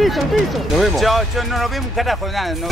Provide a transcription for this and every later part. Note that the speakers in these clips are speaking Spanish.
piso, al piso! Nos vemos. Yo, yo no lo vi un carajo, nada. No.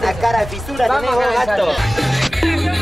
La cara de fisura gato.